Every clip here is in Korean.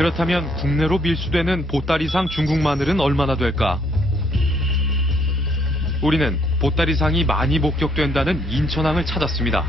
그렇다면 국내로 밀수되는 보따리상 중국 마늘은 얼마나 될까? 우리는 보따리상이 많이 목격된다는 인천항을 찾았습니다.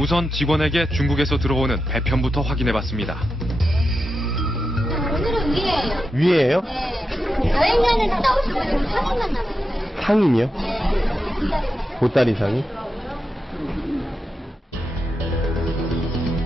우선 직원에게 중국에서 들어오는 배편부터 확인해봤습니다. 오늘은 위에예요. 위에요? 네. 여행 가는 나오시면 사진만 남았어요. 상이요? 네. 보따리상이?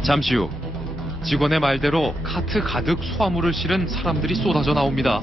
잠시 후 직원의 말대로 카트 가득 수화물을 실은 사람들이 쏟아져 나옵니다.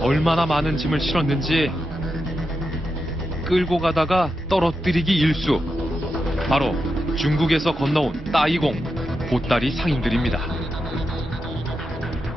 얼마나 많은 짐을 실었는지 끌고 가다가 떨어뜨리기 일수. 바로 중국에서 건너온 따이공 보따리 상인들입니다.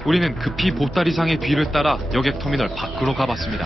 우리는 급히 보따리 상의 뒤를 따라 여객터미널 밖으로 가봤습니다.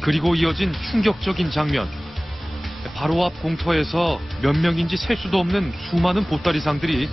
그리고 이어진 충격적인 장면. 바로 앞 공터에서 몇 명인지 셀 수도 없는 수많은 보따리상들이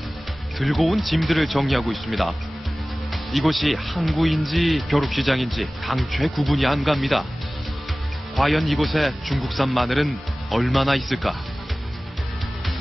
들고 온 짐들을 정리하고 있습니다. 이곳이 항구인지 벼룩시장인지 당최 구분이 안 갑니다. 과연 이곳에 중국산 마늘은 얼마나 있을까?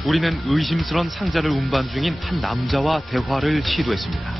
우리는 의심스런 상자를 운반 중인 한 남자와 대화를 시도했습니다.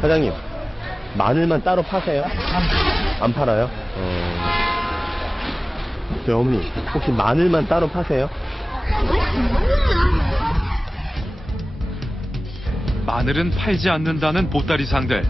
사장님, 마늘만 따로 파세요? 안 팔아요? 어... 저 어머니, 혹시 마늘만 따로 파세요? 마늘은 팔지 않는다는 보따리 상들.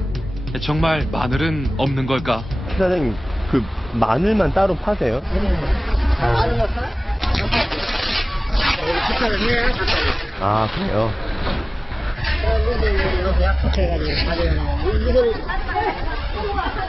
정말 마늘은 없는 걸까? 사장님, 그 마늘만 따로 파세요? 아, 그래요? 약속해가지고 가려면 이걸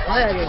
와야지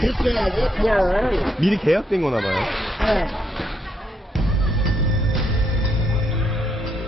그렇게 해야지 그냥 미리 계약된 거나 봐요. 예.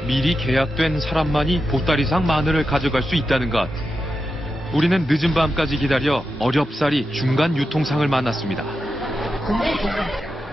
미리 계약된 사람만이 보따리상 마늘을 가져갈 수 있다는 것. 우리는 늦은 밤까지 기다려 어렵사리 중간 유통상을 만났습니다.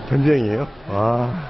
전쟁이에요? 아,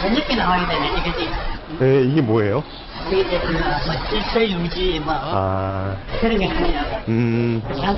저녁에 나와야 되네 이거지 네, 이게 뭐예요? 일체 유지 뭐 아, 그런 게 아니야 음, 나야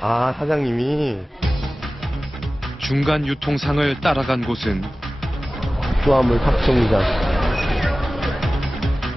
아, 사장님이 중간 유통상을 따라간 곳은 수화물 탑승장.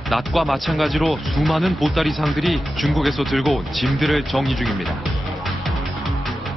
낮과 마찬가지로 수많은 보따리 상들이 중국에서 들고 온 짐들을 정리 중입니다.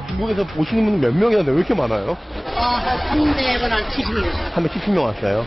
중국에서 오시는 분이 몇 명이나 돼요? 왜 이렇게 많아요? 아 300원 70원 370명 왔어요.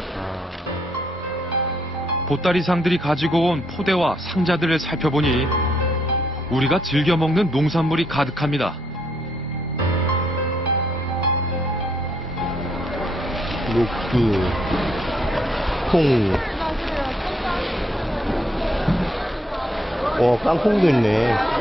보따리상들이 가지고 온 포대와 상자들을 살펴보니 우리가 즐겨 먹는 농산물이 가득합니다. 녹두, 콩. 어, 깡콩도 있네.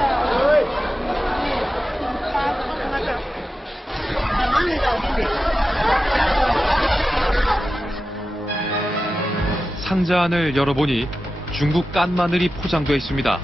상자 안을 열어보니 중국 깐 마늘이 포장되어 있습니다.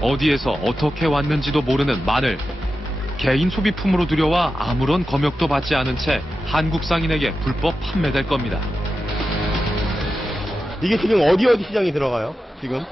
어디에서 어떻게 왔는지도 모르는 마늘. 개인 소비품으로 들여와 아무런 검역도 받지 않은 채 한국 상인에게 불법 판매될 겁니다. 이게 지금 어디 어디 시장이 들어가요? 지금?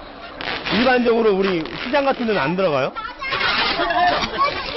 일반적으로 우리 시장 같은 데는 안 들어가요?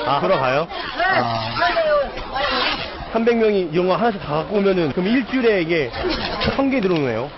아, 들어가요? 아. 300명이 이런 거 하나씩 다 갖고 오면은 그럼 일주일에 이게 한개 들어오네요.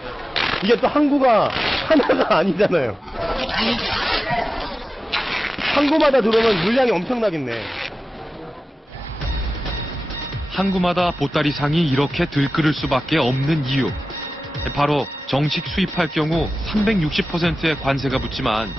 이게 또 항구가 하나가 아니잖아요. 항구마다 들어오면 물량이 엄청나겠네. 항구마다 보따리 상이 이렇게 들끓을 수밖에 없는 이유. 바로 정식 수입할 경우 360%의 관세가 붙지만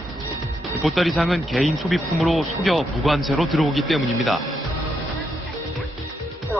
보따리 상은 개인 소비품으로 속여 무관세로 들어오기 때문입니다.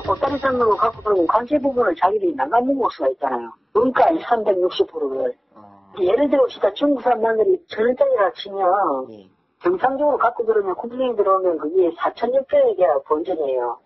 보따리 상으로 갖고 들어온 관세 부분을 자기들이 나가먹을 수가 있잖아요 그러니까 360%를 예를 들어 진짜 중국산 마늘이 천원짜리라 치면 정상적으로 갖고 들어오면 컴플레인 들어오면 그게 4,600원이 본전이에요.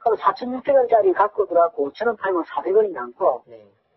그럼 4,600원짜리 갖고 들어갖고 5,000원 팔면 400원이 남고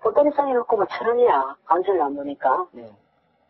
보따리 상에 놓고 뭐 1,000원이야. 관세를 안 보니까.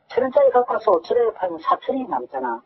1,000원짜리 갖고 와서 5,000원에 팔면 4,000원이 남잖아.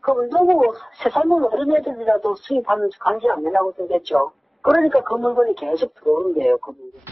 그럼 누구 세살먹은 어른 애들이라도 수입하면서 관세 안 내라고 되겠죠. 그러니까 그 물건이 계속 들어오는 거예요. 그 물건.